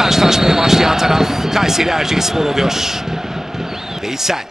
Karşılaşmaya başlayan taraf Kayseri Erciyesspor oluyor. Veysel.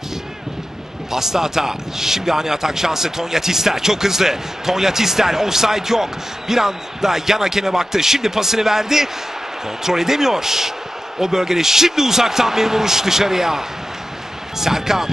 Pasta hata. Şimdi ani atak şansı Tonya Tistel. Çok hızlı. Tonya Tistel. Offside yok. Bir anda yan hakeme baktı. Şimdi pasını verdi. Kontrol edemiyor. O bölgede şimdi uzaktan bir vuruş dışarıya. Serkan.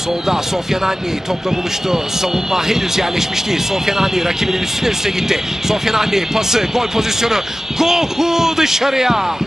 Solda Sofyan Anni topla buluştu. Savunma henüz yerleşmiş değil. Sofyan Anni rakibinin üstüne üstüne gitti. Sofyan Anni pası, gol pozisyonu. Gol dışarıya.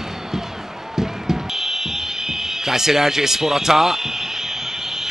Kayseri Erciyesspor hata.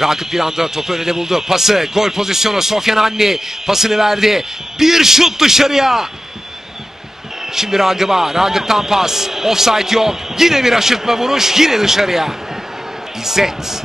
Ragıp bir anda topu önünde buldu. Pası, gol pozisyonu. Sofyan Anni pasını verdi. Bir şut dışarıya. Şimdi Ragıp'a. Ragıp'tan pas. Offside yok. Yine bir aşırtma vuruş. Yine dışarıya. İzzet.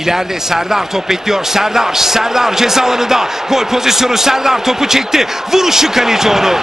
İleride Serdar top bekliyor. Serdar, Serdar ceza alanında. Gol pozisyonu Serdar topu çekti. Vuruşu kaleci Onur.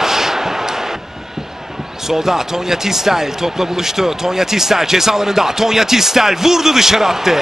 Solda Tonya Tistel topla buluştu. Tonya Tistel ceza alanında. Tonya Tistel vurdu dışarı attı.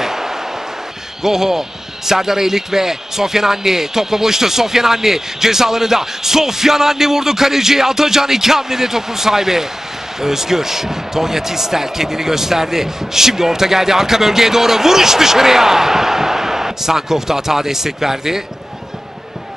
Goho, Serdar Eylik ve Sofyan Anni topla buluştu. Sofyan Anni ceza alanında. Sofyan Anni vurdu kaleciye. Atacan iki hamlede topun sahibi. Özgür, Tonya Tistel kendini gösterdi. Şimdi orta geldi arka bölgeye doğru. Vuruş dışarıya. Sankov da hata destek verdi.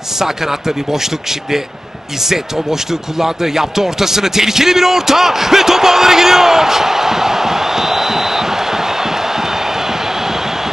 Sağ kanatta bir boşluk şimdi. İzzet o boşluğu kullandı. Yaptı ortasını. Tehlikeli bir orta ve top ağlara giriyor.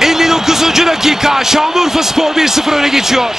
59. dakika Şanlıurfa Spor 1-0 öne geçiyor.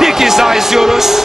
Bir kez daha izliyoruz.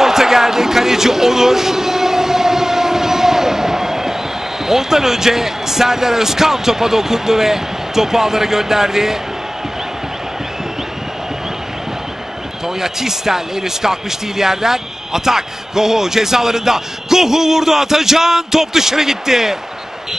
Orta geldi kaleci Onur. Ondan önce Serdar Özkan topa dokundu ve topu ağlara gönderdi. Tonya Tistel henüz kalkmış değil yerden. Atak. Gohu cezalarında. Gohu vurdu Atacan. Top dışarı gitti.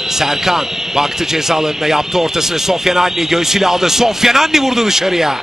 Serkan baktı cezalarına yaptı ortasını. Sofyan Anni göğsüyle aldı. Sofyan Anni vurdu dışarıya.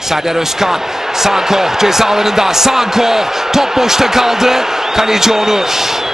Serdar Özkan. Sanko cezalarında. Sanko top boşta kaldı. Kaleci Onur.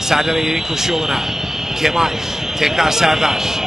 Serdar Eğer'in koşu yoluna. Kemal. Tekrar Serdar.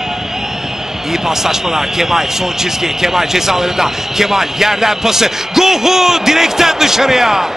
İyi paslaşmalar. Kemal son çizgi. Kemal cezalarında. Kemal yerden pası. Gohu direkten dışarıya.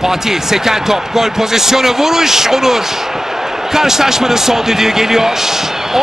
Fatih seken top. Gol pozisyonu. Vuruş Onur. Karşılaşmanın son düdüğü geliyor.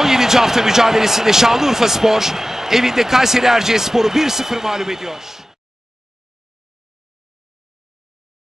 17. hafta mücadelesinde Şanlıurfa Spor evinde Kayseri Erciyesspor'u 1-0 mağlup ediyor.